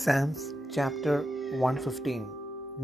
Psalms chapter 115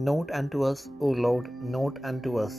Note unto us, O Lord, note unto us,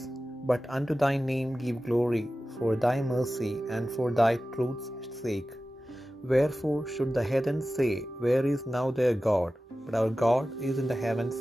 but unto thy name give glory, for thy mercy and for thy truth's sake. Wherefore should the heavens say, Where is now their God? But our God is in the heavens,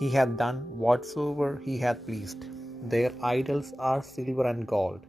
he hath done whatsoever he hath pleased. Their idols are silver and gold,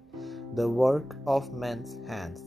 the work of men's hands.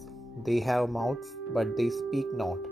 They have mouths, but they speak not.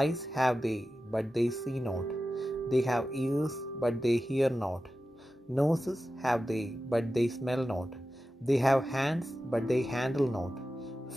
Eyes have they, but they see not. They have ears, but they hear not. Noses have they, but they smell not. They have hands, but they handle not.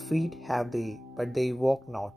Feet have they, but they walk not.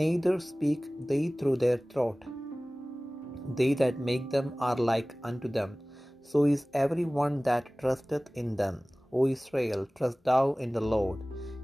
Neither speak they through their throat. They that make them are like unto them. So is every one that trusteth in them. O Israel, trust thou in the Lord.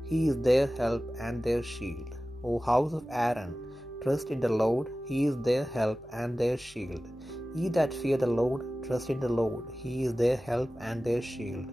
He is their help and their shield. O house of Aaron, trust in the Lord. He is their help and their shield. Ye that fear the Lord, trust in the Lord. He is their help and their shield.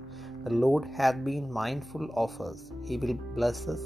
The Lord hath been mindful of us. He will bless us.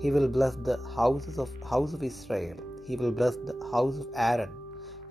He will bless the houses of house of Israel. He will bless the house of Aaron.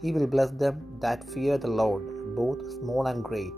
He will bless them that fear the Lord, both small and great.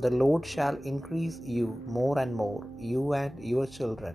The Lord shall increase you more and more, you and your children.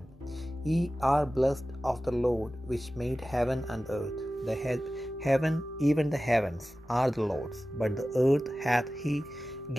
Ye are blessed of the Lord, which made heaven and earth. The he- heaven, even the heavens, are the Lord's, but the earth hath He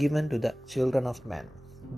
given to the children of men.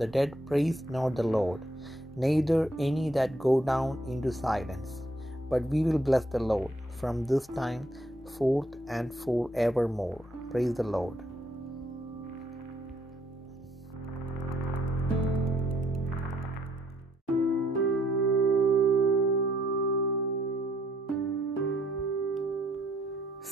The dead praise not the Lord, neither any that go down into silence. But we will bless the Lord from this time forth and forevermore. Praise the Lord.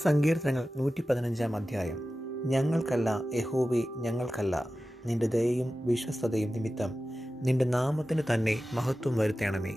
സങ്കീർത്തനങ്ങൾ നൂറ്റി പതിനഞ്ചാം അധ്യായം. ഞങ്ങൾക്കല്ല യഹോവേ ഞങ്ങൾക്കല്ല. നിന്റെ ദയയും വിശ്വസ്തതയും നിമിത്തം നിന്റെ നാമത്തിന് തന്നെ മഹത്വം വരുത്തണമേ.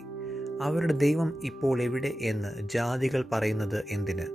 അവരുടെ ദൈവം ഇപ്പോൾ എവിടെ എന്ന് ജാതികൾ പറയുന്നത് എന്തിന്?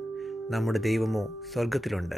നമ്മുടെ ദൈവമോ സ്വർഗത്തിലുണ്ട്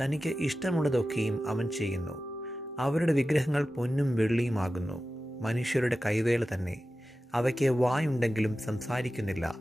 തനിക്ക് ഇഷ്ടമുള്ളതൊക്കെയും അവൻ ചെയ്യുന്നു. അവരുടെ വിഗ്രഹങ്ങൾ പൊന്നും വെള്ളിയുമാകുന്നു. മനുഷ്യരുടെ കൈവേള തന്നെ. അവയ്ക്ക് വായുണ്ടെങ്കിലും സംസാരിക്കുന്നില്ല.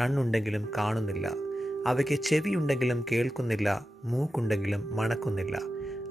കണ്ണുണ്ടെങ്കിലും കാണുന്നില്ല. അവയ്ക്ക് ചെവിയുണ്ടെങ്കിലും കേൾക്കുന്നില്ല മൂക്കുണ്ടെങ്കിലും മണക്കുന്നില്ല.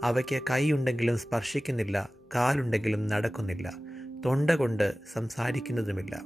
അവയ്ക്ക് കൈയുണ്ടെങ്കിലും സ്പർശിക്കുന്നില്ല കാലുണ്ടെങ്കിലും നടക്കുന്നില്ല. തൊണ്ട കൊണ്ട് സംസാരിക്കുന്നതുമില്ല.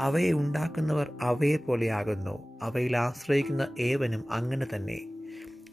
അവയെ ഉണ്ടാക്കുന്നവർ അവയെ പോലെയാകുന്നു അവയിൽ ആശ്രയിക്കുന്ന ഏവനും അങ്ങനെ തന്നെ.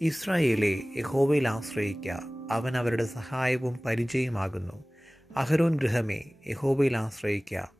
ഇസ്രായേലെ യഹോവയിൽ ആശ്രയിക്കുക അവൻ അവരുടെ സഹായവും പരിചയമാകുന്നു അഹരോൻ ഗൃഹമേ യഹോവയിൽ ആശ്രയിക്കുക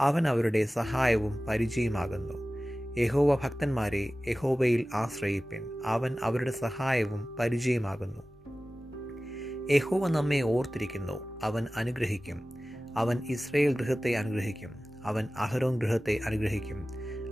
അവൻ അവരുടെ സഹായവും പരിചയമാകുന്നു യഹോവ ഭക്തന്മാരെ യഹോവയിൽ ആശ്രയിപ്പിൻ. അവൻ അവരുടെ സഹായവും പരിചയമാകുന്നു. യഹോവ നമ്മെ ഓർത്തിരിക്കുന്നു. അവൻ അനുഗ്രഹിക്കും. അവൻ ഇസ്രയേൽ ഗൃഹത്തെ അനുഗ്രഹിക്കും. അവൻ അഹരോൻ ഗൃഹത്തെ അനുഗ്രഹിക്കും.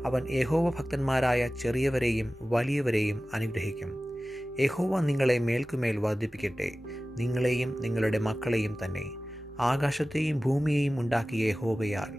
അവൻ യഹോവ ഭക്തന്മാരായ ചെറിയവരെയും വലിയവരെയും അനുഗ്രഹിക്കും. യഹോവ നിങ്ങളെ മേൽക്കുമേൽ വർദ്ധിപ്പിക്കട്ടെ. നിങ്ങളെയും നിങ്ങളുടെ മക്കളെയും തന്നെ. ആകാശത്തെയും ഭൂമിയെയും ഉണ്ടാക്കിയ യഹോവയാൽ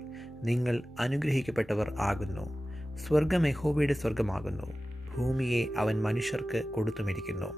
നിങ്ങൾ അനുഗ്രഹിക്കപ്പെട്ടവർ ആകുന്നു. സ്വർഗം യഹോബയുടെ സ്വർഗമാകുന്നു. ഭൂമിയെ അവൻ മനുഷ്യർക്ക് കൊടുത്തുമിരിക്കുന്നു.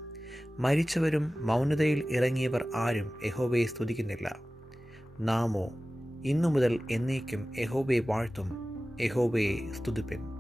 മരിച്ചവരും മൗനതയിൽ ഇറങ്ങിയവർ ആരും യഹോബയെ സ്തുതിക്കുന്നില്ല. നാമോ ഇന്നു മുതൽ എന്നേക്കും യഹോബയെ വാഴ്ത്തും യഹോബയെ സ്തുതിപ്പിൻ.